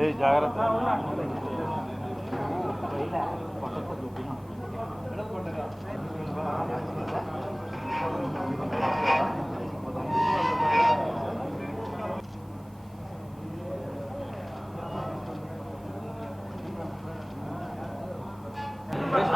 ఏ జాగ్రత్త.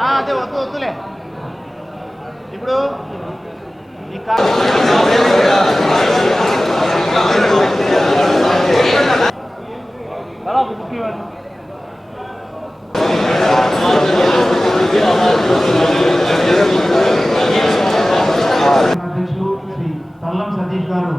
అదే వద్దు వద్దులే. ఇప్పుడు ఈ కా అధ్యక్షులు శ్రీ తల్లం సతీష్ గారు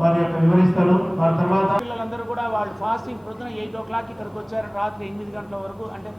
వారి యొక్క వివరిస్తారు. వారి తర్వాత పిల్లలందరూ కూడా వాళ్ళు ఫాస్టింగ్ పొద్దున ఎయిట్ ఓ క్లాక్ ఇక్కడికి వచ్చారు. రాత్రి ఎనిమిది గంటల వరకు అంటే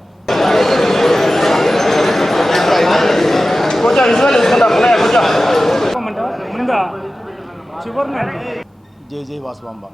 జై జై వాసువాంబ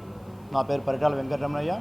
నా పేరు పరిటాల వెంకటరమణయ్య.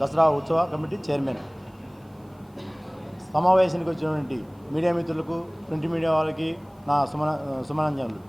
దసరా ఉత్సవ కమిటీ చైర్మన్. సమావేశానికి వచ్చినటువంటి మీడియా మిత్రులకు ప్రింట్ మీడియా వాళ్ళకి నా సుమన సుమనంజనులు.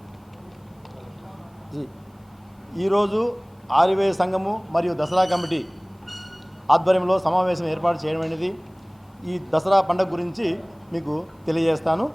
ఈరోజు ఆర్యవేయ సంఘము మరియు దసరా కమిటీ ఆధ్వర్యంలో సమావేశం ఏర్పాటు చేయడం అనేది ఈ దసరా పండుగ గురించి మీకు తెలియజేస్తాను.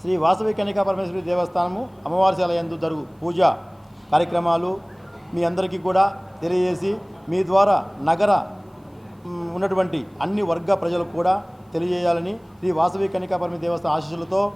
శ్రీ వాసవి కనికా పరమేశ్వరి దేవస్థానము అమ్మవారి యందు జరుగు పూజ కార్యక్రమాలు మీ అందరికీ కూడా తెలియజేసి మీ ద్వారా నగర ఉన్నటువంటి అన్ని వర్గ ప్రజలకు కూడా తెలియజేయాలని శ్రీ వాసవి కన్యకా పరమేశ్వరి దేవస్థాన ఆశీస్సులతో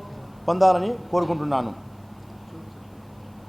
పొందాలని కోరుకుంటున్నాను.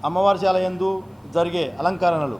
అమ్మవారి యందు జరిగే అలంకరణలు.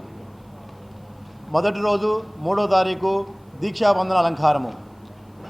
మొదటి రోజు మూడో తారీఖు దీక్షాబంధన అలంకారము.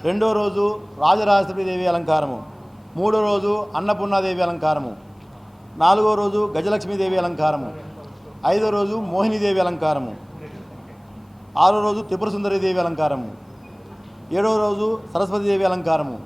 రెండో రోజు రాజరాజేశ్వరీదేవి అలంకారము. మూడో రోజు అన్నపూర్ణాదేవి అలంకారము. నాలుగో రోజు గజలక్ష్మీదేవి అలంకారము. ఐదో రోజు మోహినీదేవి అలంకారము. ఆరో రోజు త్రిపుర సుందరీదేవి అలంకారము. ఏడవ రోజు సరస్వతీదేవి అలంకారము.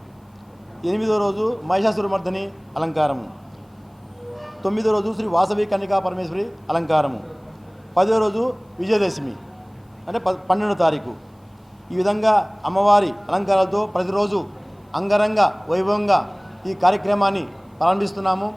ఎనిమిదో రోజు మహిషాసురమర్దని అలంకారము. తొమ్మిదో రోజు శ్రీ వాసవి కన్యకా పరమేశ్వరి అలంకారము. పదో రోజు విజయదశమి అంటే ప పన్నెండో తారీఖు. ఈ విధంగా అమ్మవారి అలంకారాలతో ప్రతిరోజు అంగరంగ వైభవంగా ఈ కార్యక్రమాన్ని ప్రారంభిస్తున్నాము.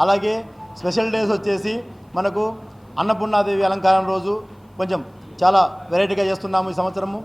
అలాగే స్పెషల్ డేస్ వచ్చేసి మనకు అన్నపూర్ణాదేవి అలంకారం రోజు కొంచెం చాలా వెరైటీగా చేస్తున్నాము ఈ సంవత్సరము.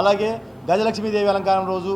అలాగే గజలక్ష్మీదేవి అలంకారం రోజు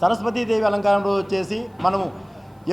సరస్వతీదేవి అలంకారం రోజు వచ్చేసి మనము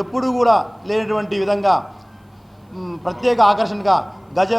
ఎప్పుడూ కూడా లేనటువంటి విధంగా ప్రత్యేక ఆకర్షణగా గజ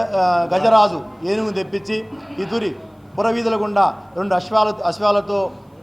గజరాజు ఏనుగు తెప్పించి ఇతురి పురవీధుల గుండా రెండు అశ్వాల అశ్వాలతో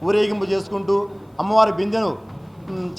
ఊరేగింపు చేసుకుంటూ అమ్మవారి బిందెను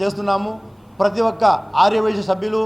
చేస్తున్నాము. ప్రతి ఒక్క ఆర్యవైశ్య సభ్యులు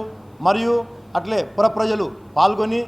మరియు అట్లే పుర ప్రజలు పాల్గొని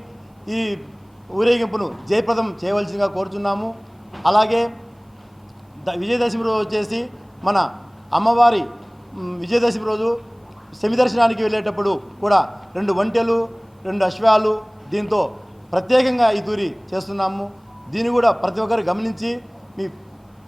ఈ ఊరేగింపును జయప్రదం చేయవలసిందిగా కోరుచున్నాము. అలాగే విజయదశమి రోజు వచ్చేసి మన అమ్మవారి విజయదశమి రోజు శమి దర్శనానికి వెళ్ళేటప్పుడు కూడా రెండు ఒంటెలు రెండు అశ్వాలు దీంతో ప్రత్యేకంగా ఈ తూరి చేస్తున్నాము. దీన్ని కూడా ప్రతి ఒక్కరు గమనించి మీ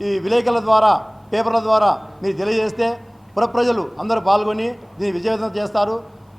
ఈ విలేకరుల ద్వారా పేపర్ల ద్వారా మీరు తెలియజేస్తే పురప్రజలు అందరూ పాల్గొని దీన్ని విజయవంతం చేస్తారు.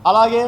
అలాగే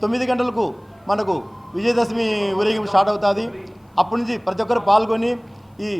తొమ్మిది గంటలకు మనకు విజయదశమి ఊరేగింపు స్టార్ట్ అవుతుంది. అప్పటి నుంచి ప్రతి ఒక్కరు పాల్గొని ఈ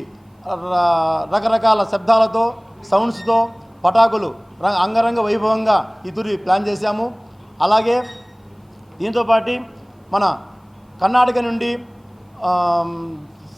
రకరకాల శబ్దాలతో సౌండ్స్తో పటాకులు అంగరంగ వైభవంగా ఈ తూరి ప్లాన్ చేశాము. అలాగే దీంతోపాటు మన కర్ణాటక నుండి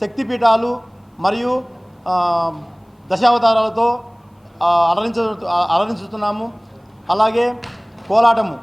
శక్తిపీఠాలు మరియు దశావతారాలతో అలరించ అలరించుతున్నాము. అలాగే కోలాటము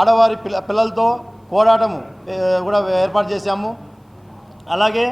ఆడవారి పిల్ల పిల్లలతో పోరాటం కూడా ఏర్పాటు చేశాము. అలాగే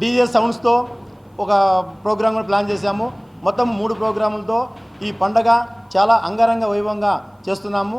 డీజే సౌండ్స్తో ఒక ప్రోగ్రామ్ కూడా ప్లాన్ చేశాము. మొత్తం మూడు ప్రోగ్రాములతో ఈ పండగ చాలా అంగరంగ వైభవంగా చేస్తున్నాము.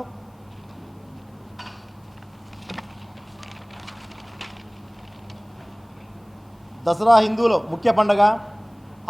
దసరా హిందువుల ముఖ్య పండగ.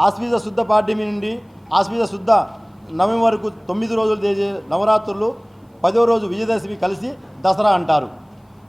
ఆశ్వీజ శుద్ధ పాడ్యమి నుండి ఆశ్వీజ శుద్ధ నవమి వరకు తొమ్మిది రోజులు చేసే నవరాత్రులు పదో రోజు విజయదశమి కలిసి దసరా అంటారు.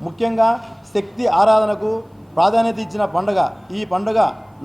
ముఖ్యంగా శక్తి ఆరాధనకు ప్రాధాన్యత ఇచ్చిన పండుగ ఈ పండుగ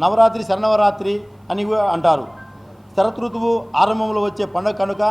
నవరాత్రి శరణవరాత్రి అని అంటారు. శరతృతువు ఆరంభంలో వచ్చే పండుగ కనుక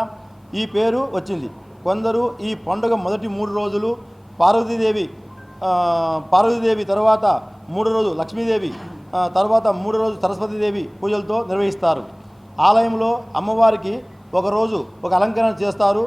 ఈ పేరు వచ్చింది. కొందరు ఈ పండుగ మొదటి మూడు రోజులు పార్వతీదేవి పార్వతీదేవి తర్వాత మూడు రోజు లక్ష్మీదేవి తర్వాత మూడో రోజు సరస్వతీదేవి పూజలతో నిర్వహిస్తారు. ఆలయంలో అమ్మవారికి ఒకరోజు ఒక అలంకరణ చేస్తారు.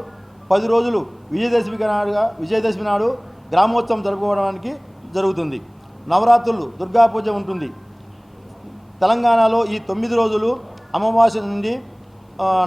పది రోజులు విజయదశమి నాడుగా విజయదశమి నాడు గ్రామోత్సవం జరుపుకోవడానికి జరుగుతుంది. నవరాత్రులు దుర్గా పూజ ఉంటుంది. తెలంగాణలో ఈ తొమ్మిది రోజులు అమావాస్య నుండి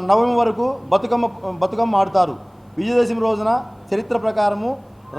నవమి వరకు బతుకమ్మ బతుకమ్మ ఆడతారు. విజయదశమి రోజున చరిత్ర ప్రకారము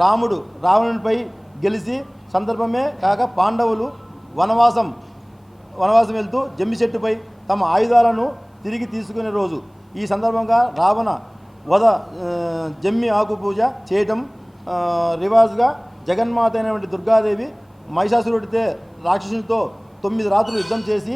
రాముడు రావణునిపై గెలిచి సందర్భమే కాక పాండవులు వనవాసం వనవాసం వెళ్తూ జమ్మి చెట్టుపై తమ ఆయుధాలను తిరిగి తీసుకునే రోజు. ఈ సందర్భంగా రావణ వధ జమ్మి ఆకు పూజ చేయటం రివాజ్గా జగన్మాత అయినటువంటి దుర్గాదేవి మహిషాసురుడితే రాక్షసునితో తొమ్మిది రాత్రులు యుద్ధం చేసి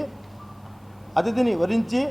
అతిథిని వరించి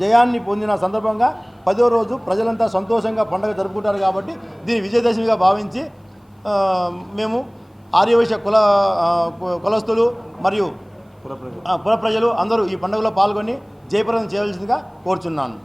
జయాన్ని పొందిన సందర్భంగా పదో రోజు ప్రజలంతా సంతోషంగా పండుగ జరుపుకుంటారు కాబట్టి దీన్ని విజయదశమిగా భావించి మేము ఆర్యవైశ్య కుల కులస్థులు కులస్తులు మరియు కుల ప్రజలు అందరూ ఈ పండుగలో పాల్గొని జయప్రదం చేయవలసిందిగా కోరుచున్నాను.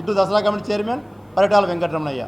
ఇటు దసరా కమిటీ చైర్మన్ పరిటాల వెంకటరమణయ్య.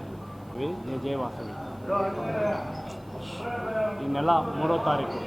నేను ఈ నెల మూడో తారీఖు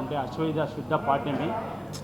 అంటే అశ్వయుధ శుద్ధ పాఠ్యమి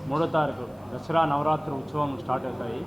మూడో తారీఖు దసరా నవరాత్రి ఉత్సవం స్టార్ట్ అవుతాయి.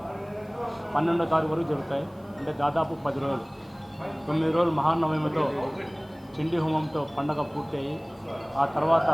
పన్నెండో తారీఖు వరకు జరుగుతాయి. అంటే దాదాపు పది రోజులు. తొమ్మిది రోజులు మహానవమితో చండీ హోమంతో పండగ పూర్తయి ఆ తర్వాత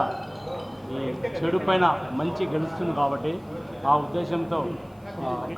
ఈ చెడు పైన మంచి గెలుస్తుంది కాబట్టి ఆ ఉద్దేశంతో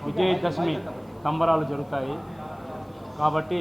విజయదశమి సంబరాలు జరుగుతాయి. కాబట్టి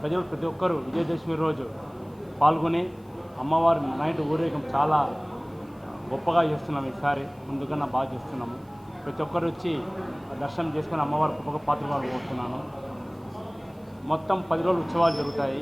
ప్రజలు ప్రతి ఒక్కరూ విజయదశమి రోజు పాల్గొని అమ్మవారి నైట్ ఊరేగం చాలా గొప్పగా చేస్తున్నాం ఈసారి ముందుకన్నా బాగా చేస్తున్నాము. ప్రతి ఒక్కరు వచ్చి దర్శనం చేసుకుని అమ్మవారి గొప్పగా పాత్రలు కోరుతున్నాను మొత్తం పది రోజులు ఉత్సవాలు జరుగుతాయి.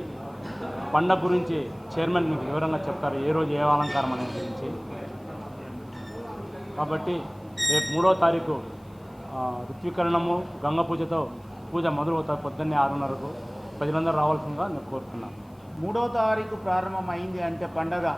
పండగ గురించి చైర్మన్ మీకు వివరంగా చెప్తారు ఏ రోజు ఏ అలంకారం అనేది గురించి. కాబట్టి రేపు మూడో తారీఖు ఆ, ఋత్వీకరణము గంగ పూజతో పూజ మొదలవుతారు పొద్దున్నే ఆరున్నరకు. ప్రజలందరూ రావాల్సిందిగా నేను కోరుతున్నాను. మూడో తారీఖు ప్రారంభం అయింది అంటే పండగ.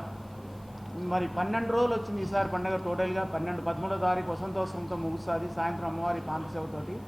మరి పన్నెండు రోజులు వచ్చింది ఈసారి పండగ టోటల్గా. పన్నెండు పదమూడో తారీఖు వసంతోత్సవంతో ముగుస్తుంది. సాయంత్రం అమ్మవారి పాంతసేవతోటి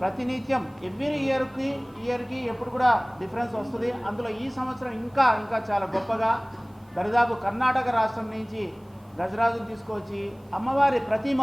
ప్రతినిత్యం ఎవ్రీ ఇయర్కి ఇయర్కి ఎప్పుడు కూడా డిఫరెన్స్ వస్తుంది. అందులో ఈ సంవత్సరం ఇంకా ఇంకా చాలా గొప్పగా. దరిదాపు కర్ణాటక రాష్ట్రం నుంచి గజరాజును తీసుకొచ్చి అమ్మవారి ప్రతిమ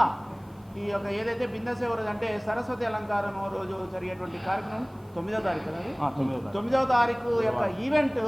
ఈ యొక్క ఏదైతే బిందసేవ రోజు అంటే సరస్వతి అలంకారం రోజు జరిగేటువంటి కార్యక్రమం తొమ్మిదో తారీఖు కదా. తొమ్మిదవ తారీఖు. యొక్క ఈవెంట్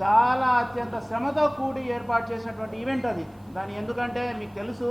చాలా అత్యంత శ్రమతో కూడి ఏర్పాటు చేసినటువంటి ఈవెంట్ అది. దాని ఎందుకంటే మీకు తెలుసు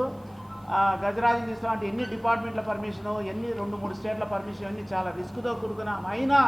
గజరాజు అంటే ఎన్ని డిపార్ట్మెంట్ల పర్మిషను ఎన్ని రెండు మూడు స్టేట్ల పర్మిషన్ అన్ని చాలా రిస్క్తో కూడుకున్న అయినా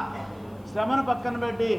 శ్రమను పక్కన పెట్టి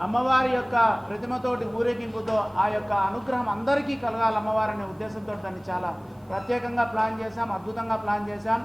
అమ్మవారి యొక్క ప్రతిమతోటి ఊరేగింపుతో ఆ యొక్క అనుగ్రహం అందరికీ కలగాలి అమ్మవారి అనే ఉద్దేశంతో దాన్ని చాలా ప్రత్యేకంగా ప్లాన్ చేశాం అద్భుతంగా ప్లాన్ చేశాం.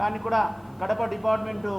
దాన్ని కూడా కడప డిపార్ట్మెంటు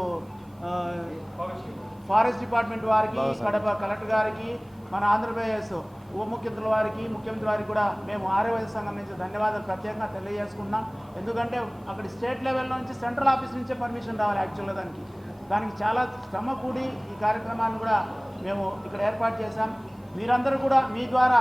ఫారెస్ట్ డిపార్ట్మెంట్ వారికి కడప కలెక్టర్ గారికి మన ఆంధ్రప్రదేశ్ ఉప ముఖ్యమంత్రుల వారికి ముఖ్యమంత్రి వారికి కూడా మేము ఆర్యవైద్య సంఘం నుంచి ధన్యవాదాలు ప్రత్యేకంగా తెలియజేసుకుంటున్నాం. ఎందుకంటే అక్కడ స్టేట్ లెవెల్ నుంచి సెంట్రల్ ఆఫీస్ నుంచే పర్మిషన్ రావాలి యాక్చువల్గా దానికి. దానికి చాలా శ్రమ కూడి ఈ కార్యక్రమాన్ని కూడా మేము ఇక్కడ ఏర్పాటు చేశాం. మీరందరూ కూడా మీ ద్వారా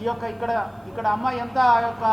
ఈ యొక్క ఇక్కడ ఇక్కడ అమ్మ ఎంత ఆ యొక్క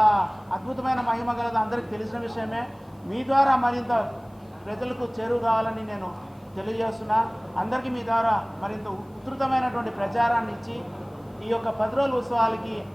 అద్భుతమైన మహిమ గలదో అందరికీ తెలిసిన విషయమే. మీ ద్వారా మరింత ప్రజలకు చేరువు కావాలని నేను తెలియజేస్తున్నా. అందరికీ మీ ద్వారా మరింత ఉధృతమైనటువంటి ప్రచారాన్ని ఇచ్చి ఈ యొక్క పది రోజుల ఉత్సవాలకి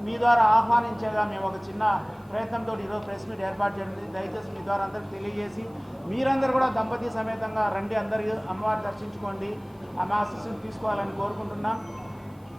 మీ ద్వారా ఆహ్వానించేగా మేము ఒక చిన్న ప్రయత్నంతో ఈరోజు ప్రెస్ మీట్ ఏర్పాటు చేయండి దయచేసి మీ ద్వారా అందరికీ తెలియజేసి మీరందరూ కూడా దంపతి సమేతంగా రండి అందరికీ అమ్మవారు దర్శించుకోండి. ఆమె ఆశీస్సులు తీసుకోవాలని కోరుకుంటున్నాం.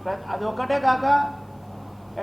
ప్ర- అది ఒక్కటే కాక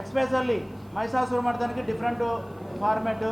ఎక్స్పెషల్లీ మహిషాసురమర్దనికి డిఫరెంట్ ఫార్మాట్.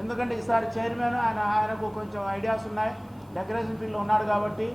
ఎందుకంటే ఈసారి చైర్మన్ ఆయన ఆయనకు కొంచెం ఐడియాస్ ఉన్నాయి. డెకరేషన్ ఫీల్డ్లో ఉన్నాడు కాబట్టి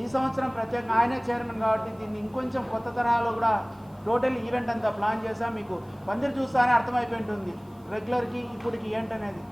ఈ సంవత్సరం ప్రత్యేకంగా ఆయనే చైర్మన్ కాబట్టి దీన్ని ఇంకొంచెం కొత్త తరహాలో కూడా టోటల్ ఈవెంట్ అంతా ప్లాన్ చేసాం మీకు పందిరి చూస్తానే అర్థమైపోయి ఉంటుంది. రెగ్యులర్కి ఇప్పటికి ఏంటనేది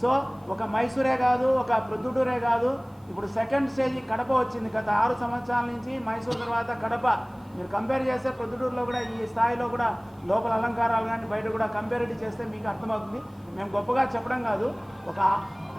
సో ఒక మైసూరే కాదు ఒక ప్రొద్దుటూరే కాదు. ఇప్పుడు సెకండ్ స్టేజ్ కడప వచ్చింది. గత ఆరు సంవత్సరాల నుంచి మైసూర్ తర్వాత కడప మీరు కంపేర్ చేస్తే ప్రొద్దుటూరులో కూడా ఈ స్థాయిలో కూడా లోపల అలంకారాలు కానీ బయట కూడా కంపేరిటీ చేస్తే మీకు అర్థమవుతుంది. మేము గొప్పగా చెప్పడం కాదు. ఒక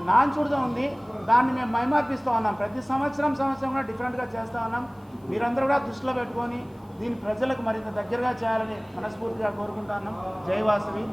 నాన్చుడుతో ఉంది. దాన్ని మేము మైమార్పిస్తూ ఉన్నాం. ప్రతి సంవత్సరం సంవత్సరం కూడా డిఫరెంట్గా చేస్తూ ఉన్నాం. మీరందరూ కూడా దృష్టిలో పెట్టుకొని దీన్ని ప్రజలకు మరింత దగ్గరగా చేయాలని మనస్ఫూర్తిగా కోరుకుంటున్నాం జైవాసవి